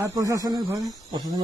আর প্রশাসনের ভয়ে প্রশাসনের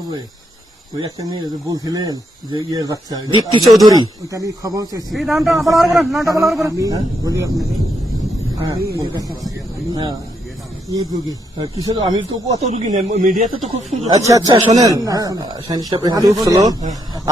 ওই একটা মেয়ে বলছিলেন যে ইয়ে বাচ্চা। দীপ্তি চৌধুরী। ওইটা আমি খবর চাইছি। নামটা বলার করেন নামটা বলার করেন। বলি আপনাকে আমি হ্যাঁ। কিছু আমি তো অত রুগী নেই। মিডিয়াতে তো খুব সুন্দর। আচ্ছা আচ্ছা শোনেন।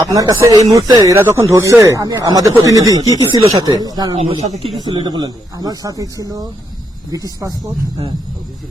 আপনার কাছে এই মুহূর্তে এরা যখন ধরছে আমাদের প্রতিনিধি কি কি ছিল সাথে? আমার সাথে কি কি ছিল এটা বলেন। আমার সাথে ছিল ব্রিটিশ পাসপোর্ট হ্যাঁ।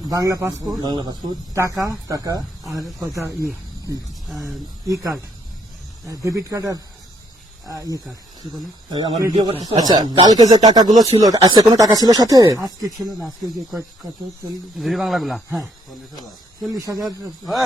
বাংলা পাসপোর্ট বাংলা পাসপোর্ট টাকা টাকা। আর কটা ইয়ে? ই কার্ড ডেবিট কার্ড আর ইয়ে কার্ড কি বলে? আচ্ছা কালকে যে টাকাগুলো ছিল আজকে কোনো টাকা ছিল সাথে? আজকে ছিল না আজকে যে কত? চল্লিশ বাংলাগুলা হ্যাঁ। চল্লিশ হাজার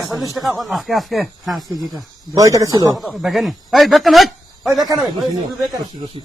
চল্লিশ টাকা আজকে আজকে হ্যাঁ আজকে যেটা। কয় টাকা ছিল? দেখেনি। এই বেতন হই ওই দেখেন রশিদ, রশিদ।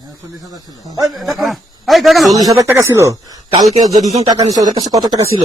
এই দেখেন চল্লিশ হাজার টাকা ছিল। কালকে যে দুজন টাকা নিছে ওদের কাছে কত টাকা ছিল?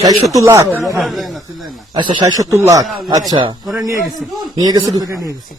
ষাট সত্তর লাখ। আচ্ছা ষাট সত্তর লাখ। আচ্ছা। নিয়ে গেছে।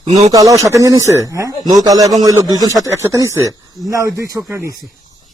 নৌকালাও সাথে নিয়ে নিছে? হ্যাঁ। নৌকালা এবং ওই লোক দুইজন সাথে একসাথে নিছে? না ওই দুই ছোকরা নিয়েছে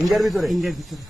ইন্ডিয়ার ভিতরে? ইন্ডিয়ার ভিতরে।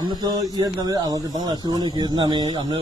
আমরা তো ইয়ের নামে আমাদের বাংলাদেশের অনেক ইয়ের নামে আমরা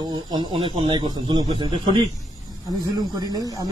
অনেক অন্যায় করছেন জুলুম করছেন এটা সঠিক? আমি জুলুম করি নাই আমি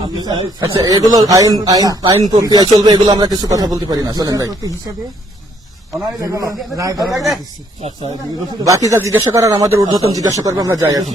আচ্ছা এগুলো আইন আইন আইন প্রক্রিয়া চলবে এগুলো আমরা কিছু কথা বলতে পারি না চলেন ভাই। হিসাবে বাকি যা জিজ্ঞাসা করার আমাদের ঊর্ধ্বতন জিজ্ঞাসা করবে আমরা যাই এখন।